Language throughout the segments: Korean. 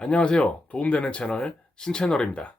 안녕하세요. 도움되는 채널 신채널입니다.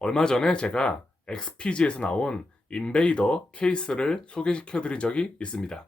얼마 전에 제가 XPG에서 나온 인베이더 케이스를 소개시켜 드린 적이 있습니다.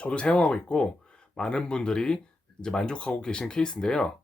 저도 사용하고 있고 많은 분들이 이제 만족하고 계신 케이스인데요.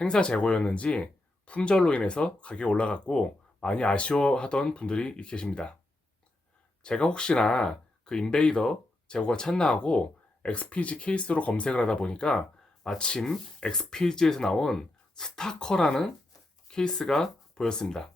행사 재고였는지 품절로 인해서 가격이 올라갔고 많이 아쉬워하던 분들이 계십니다. 제가 혹시나 그 인베이더 재고가 찼나 하고 XPG 케이스로 검색을 하다 보니까 마침 XPG에서 나온 스타커라는 케이스가 보였습니다.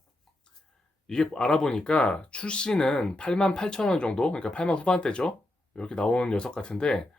이게 알아보니까 출시는 88,000원 정도, 그러니까 8만 후반대죠. 이렇게 나온 녀석 같은데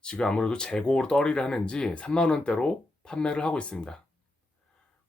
지금 아무래도 재고로 떨이를 하는지 3만 원대로 판매를 하고 있습니다.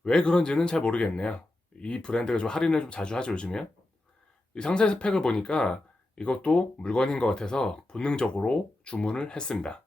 왜 그런지는 잘 모르겠네요. 이 브랜드가 좀 할인을 좀 자주 하죠, 요즘에. 이 상세 스펙을 보니까 이것도 물건인 것 같아서 본능적으로 주문을 했습니다.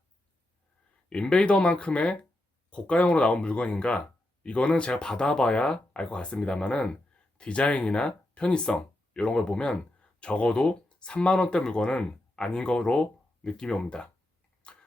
인베이더만큼의 고가형으로 나온 물건인가? 이거는 제가 받아봐야 알 것 같습니다만은 디자인이나 편의성 이런 걸 보면 적어도 3만 원대 물건은 아닌 거로 느낌이 옵니다.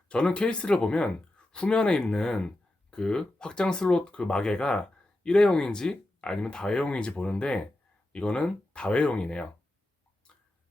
저는 케이스를 보면 후면에 있는 그 확장 슬롯 그 마개가 일회용인지 아니면 다회용인지 보는데 이거는 다회용이네요.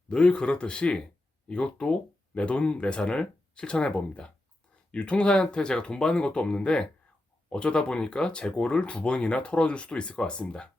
늘 그렇듯이 이것도 내 돈 내산을 실천해 봅니다. 유통사한테 제가 돈 받는 것도 없는데 어쩌다 보니까 재고를 두 번이나 털어줄 수도 있을 것 같습니다.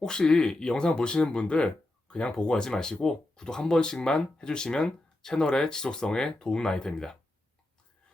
혹시 이 영상 보시는 분들 그냥 보고 하지 마시고 구독 한 번씩만 해주시면 채널의 지속성에 도움이 많이 됩니다.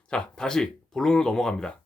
자, 다시 본론으로 넘어갑니다.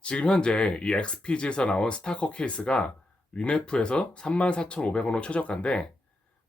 지금 현재 이 XPG에서 나온 스타커 케이스가 위메프에서 34,500원으로 최저가인데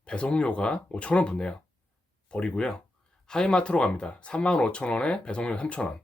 배송료가 5,000원 붙네요. 버리고요. 하이마트로 갑니다. 35,000원에 배송료 3,000원.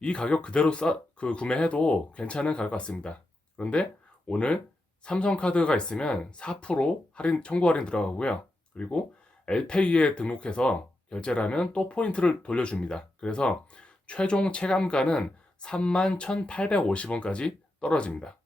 이 가격 그대로 싸, 그 구매해도 괜찮은 가격 같습니다. 그런데 오늘 삼성카드가 있으면 4% 할인, 청구 할인 들어가고요. 그리고 엘페이에 등록해서 결제를 하면 또 포인트를 돌려줍니다. 그래서 최종 체감가는 31,850원까지 떨어집니다.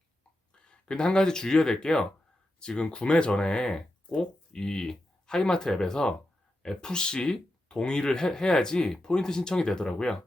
근데 한 가지 주의해야 될 게요. 지금 구매 전에 꼭 이 하이마트 앱에서 FC 동의를 해, 야지 포인트 신청이 되더라고요.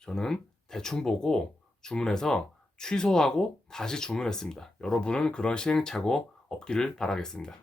저는 대충 보고 주문해서 취소하고 다시 주문했습니다. 여러분은 그런 시행착오 없기를 바라겠습니다.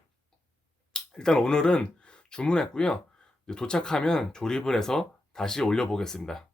일단 오늘은 주문했고요. 도착하면 조립을 해서 다시 올려보겠습니다.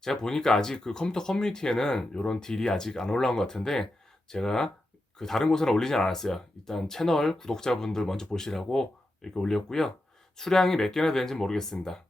제가 보니까 아직 그 컴퓨터 커뮤니티에는 이런 딜이 아직 안 올라온 것 같은데 제가 그 다른 곳에는 올리진 않았어요. 일단 채널 구독자분들 먼저 보시라고 이렇게 올렸고요. 수량이 몇 개나 되는지 모르겠습니다.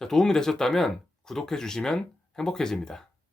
자, 도움이 되셨다면 구독해 주시면 행복해집니다.